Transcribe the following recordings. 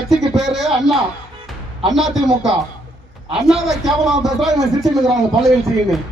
கட்சிக்கு பேரு அண்ணா. அண்ணா திமுக. அண்ணாவை கேவலம் பேசுறா இவன் சிரிச்சுட்டு இருக்கிறாங்க பள்ளியில்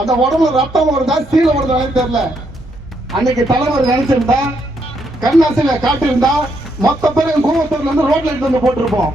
அந்த உடம்புல ரத்தம் வருதா சீல வருதா தெரியல. அன்னைக்கு தலைவர் நினைச்சிருந்தா கண்ணாசில காட்டியிருந்தா மொத்த பேரும் கூவத்தூர்ல இருந்து ரோட்ல எடுத்து வந்து போட்டிருப்போம்.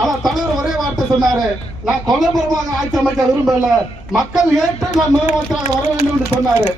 ஆனா தலைவர் ஒரே வார்த்தை சொன்னாரு நான் கொல்லப்புறமாக ஆட்சி அமைக்க விரும்பல. மக்கள் ஏற்று நான் முதலமைச்சராக வர வேண்டும் என்று சொன்னாரு.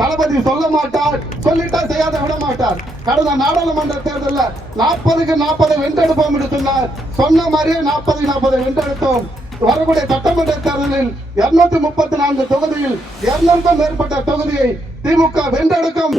தளபதி சொல்ல மாட்டார் சொல்லிட்டா செய்யாத விட மாட்டார். கடந்த நாடாளுமன்ற தேர்தலில் நாற்பதுக்கு நாற்பது வென்றெடுப்போம் என்று சொன்னார். சொன்ன மாதிரியே நாற்பது நாற்பது வென்றெடுத்தோம். வரக்கூடிய சட்டமன்ற தேர்தலில் இருநூத்தி முப்பத்தி நான்கு தொகுதியில் இருநூறுக்கும் மேற்பட்ட தொகுதியை திமுக வென்றெடுக்கும்.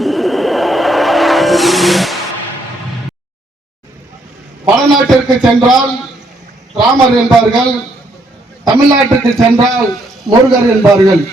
வடநாட்டிற்கு சென்றால் ராமர் என்பார்கள் தமிழ்நாட்டுக்கு சென்றால் முருகர் என்பார்கள்.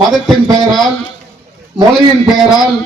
மதத்தின் பெயரால் மொழியின் பெயரால்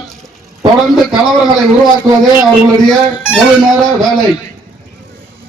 தொடர்ந்து கலவரங்களை உருவாக்குவதே அவர்களுடைய முழு நேர வேலை.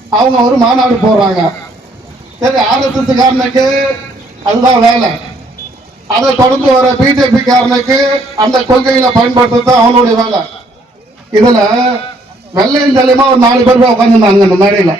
அவங்க ஒரு மாநாடு போடுறாங்க. சரி ஆர்எஸ்எஸ் அதுதான் வேலை. அதை தொடர்ந்து வர பிஜேபி காரனுக்கு அந்த கொள்கையில பயன்படுத்துறது அவனுடைய வேலை. இதுல வெள்ளையும் தெளிமா ஒரு நாலு பேர் உட்காந்துருந்தாங்க இந்த மேடையில.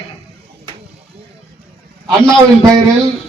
அண்ணாவின் பெயரில்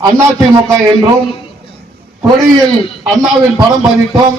அதிமுக என்றும் கொடியில் அண்ணாவின் படம் பதித்தோம்.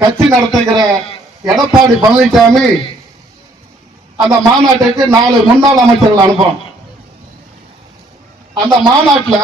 கட்சி நடத்துகிற எடப்பாடி பழனிசாமி அந்த மாநாட்டுக்கு நாலு முன்னாள் அமைச்சர்கள் அனுப்பும். அந்த மாநாட்டில்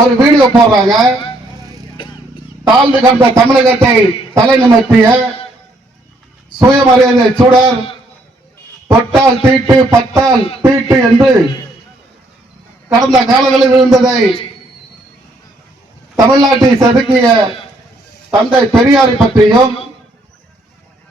ஒரு வீடியோ போடுறாங்க. தாழ்ந்து கண்ட தமிழகத்தை தலைநிமித்திய சுயமரியாதை சுடர் தொட்டால் தீட்டு பட்டால் தீட்டு என்று கடந்த காலங்களில் இருந்ததை தமிழ்நாட்டை செதுக்கிய தந்தை பெரியாரை பற்றியும்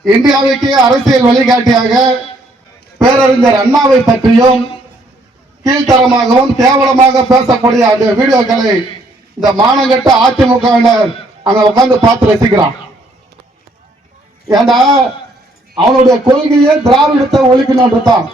இந்தியாவுக்கு அரசியல் வழிகாட்டியாக பேரறிஞர் அண்ணாவை பற்றியும் கீழ்த்தரமாகவும் கேவலமாக பேசக்கூடிய அந்த வீடியோக்களை இந்த மானங்கட்ட அதிமுகவினர் அங்க உட்கார்ந்து பார்த்து ரசிக்கிறான் ஏண்டா அவனுடைய கொள்கையே திராவிடத்தை ஒழிக்கணும்ன்றதான்.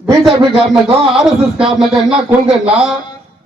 பிஜேபி காரனுக்கும் ஆர்எஸ்எஸ் காரணக்கும் என்ன கொள்கைன்னா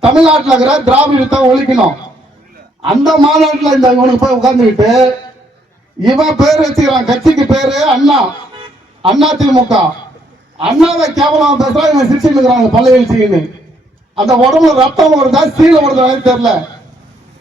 தமிழ்நாட்டில் இருக்கிற திராவிடத்தை ஒழிக்கணும். அந்த மாநாட்டில் இந்த இவனுக்கு போய் உட்கார்ந்துக்கிட்டு இவன் பேர் வச்சுக்கிறான் கட்சிக்கு பேரு அண்ணா. அண்ணா திமுக. அண்ணாவை கேவலம் பேசுறா இவன் சிரிச்சுட்டு இருக்கிறாங்க பள்ளியில் செய்யுங்க அந்த உடம்புல ரத்தம் வருதா சீல வருதா தெரியல.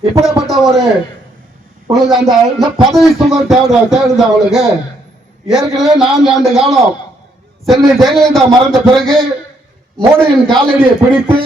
இப்படிப்பட்ட ஒரு உங்களுக்கு அந்த இந்த பதவி சுகம் தேவை தேடுது அவளுக்கு. ஏற்கனவே நான்கு ஆண்டு காலம் செல்வி ஜெயலலிதா மறந்த பிறகு மோடியின் காலடியை பிடித்து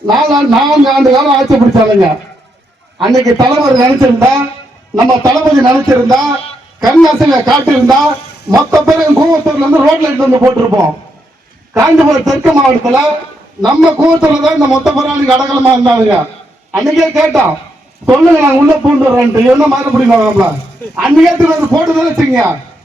நாலு ஆண்டு- நான்கு ஆண்டு காலம் ஆட்சி பிடிச்சானுங்க அன்னைக்கு தலைவர் நினைச்சிருந்தா நம்ம தளபதி நினைச்சிருந்தா கண்ணாசில காட்டியிருந்தா மொத்த பேரும் கூவத்தூர்ல இருந்து ரோட்ல எடுத்து வந்து போட்டிருப்போம். காஞ்சிபுரம் தெற்கு மாவட்டத்துல நம்ம கூவத்தூர்ல தான் இந்த மொத்த போராளிக்கு அடகலமா இருந்தாங்க அன்னைக்கே கேட்டோம் சொல்லுங்க நாங்க உள்ள பூண்டுறோம்ட்டு என்ன மாதிரி அன்னைக்கே திரும்ப போட்டு தானே வச்சுங்க.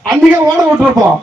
அன்னைக்கே ஓட விட்டுருப்போம்.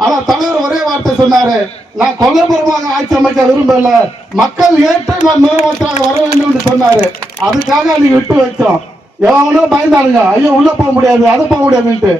ஆனா தலைவர் ஒரே வார்த்தை சொன்னாரு நான் கொல்லப்புறமாக ஆட்சி அமைக்க விரும்பல. மக்கள் ஏற்று நான் முதலமைச்சராக வர வேண்டும் என்று சொன்னாரு. அதுக்காக அன்னைக்கு விட்டு வச்சோம் எவனோ பயந்தானுங்க ஐயோ உள்ள போக முடியாது அது போக முடியாதுன்ட்டு.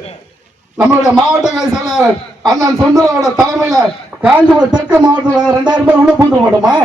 நம்மளுடைய மாவட்ட செயலாளர் அண்ணன் சுந்தரோட தலைமையில காஞ்சிபுரம் தெற்கு மாவட்டத்தில் ரெண்டாயிரம் பேர் உள்ள பூந்து மாட்டோமா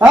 ஆ?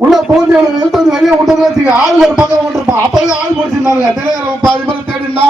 உள்ள பூந்து எழுத்து வெளியே விட்டது வச்சுக்க ஆள் ஒரு பக்கம் விட்டுருப்பான் அப்பதான் ஆள் பிடிச்சிருந்தாங்க திரையரவன் பாதி பேரை தேடினா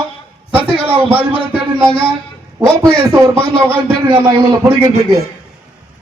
சசிகலாவை பாதி பேரை தேடினாங்க ஓபிஎஸ் ஒரு பக்கத்தில் உட்காந்து தேடினாங்க இவங்களை இருக்கு.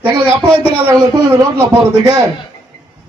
எங்களுக்கு அப்புறம் தெரியாது இந்த ரோட்ல போறதுக்கு.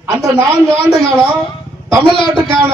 அந்த நான்கு ஆண்டு காலம் தமிழ்நாட்டுக்கான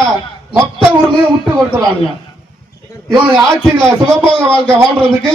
மொத்த உரிமையை விட்டு கொடுத்துறானுங்க. இவனுக்கு ஆட்சியில சுகபோக வாழ்க்கை வாழ்றதுக்கு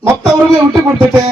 மொத்த உரிமையை விட்டு கொடுத்துட்டு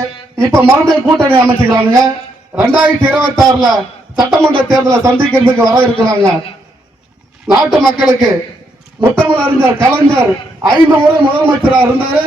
இப்ப மறுபடியும் கூட்டணி அமைச்சுக்கிறாங்க ரெண்டாயிரத்தி இருபத்தி ஆறுல சட்டமன்ற தேர்தலை சந்திக்கிறதுக்கு வர இருக்கிறாங்க. நாட்டு மக்களுக்கு முத்தமிழ் அறிஞர் கலைஞர் ஐந்து முறை முதலமைச்சராக இருந்தாரு.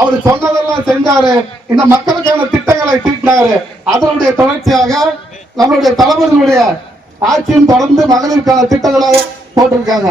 அவர் சொன்னதெல்லாம் செஞ்சாரு. இந்த மக்களுக்கான திட்டங்களை தீட்டினாரு. அதனுடைய தொடர்ச்சியாக நம்மளுடைய தளபதியுடைய ஆட்சியும் தொடர்ந்து மகளிருக்கான திட்டங்களை போட்டிருக்காங்க.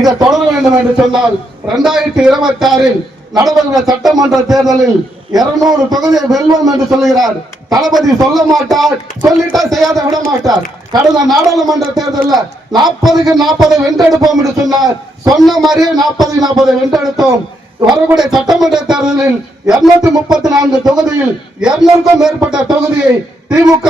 இதை தொடர வேண்டும் என்று சொன்னால் இரண்டாயிரத்தி இருபத்தி ஆறில் நடைபெறுகிற சட்டமன்ற தேர்தலில் இருநூறு தொகுதியை வெல்வோம் என்று சொல்கிறார் தளபதி சொல்ல மாட்டார் சொல்லிட்டா செய்யாத விட மாட்டார். கடந்த நாடாளுமன்ற தேர்தலில் நாற்பதுக்கு நாற்பதை வென்றெடுப்போம் என்று சொன்னார். சொன்ன மாதிரியே நாற்பது நாற்பது வென்றெடுத்தோம். வரக்கூடிய சட்டமன்ற தேர்தலில் இருநூத்தி முப்பத்தி நான்கு தொகுதியில் இருநூறுக்கும் மேற்பட்ட தொகுதியை திமுக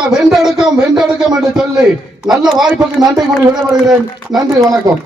வென்றெடுக்கும் வென்றெடுக்கும் என்று சொல்லி நல்ல வாய்ப்புக்கு நன்றி கூறி விடைபெறுகிறேன். நன்றி வணக்கம்.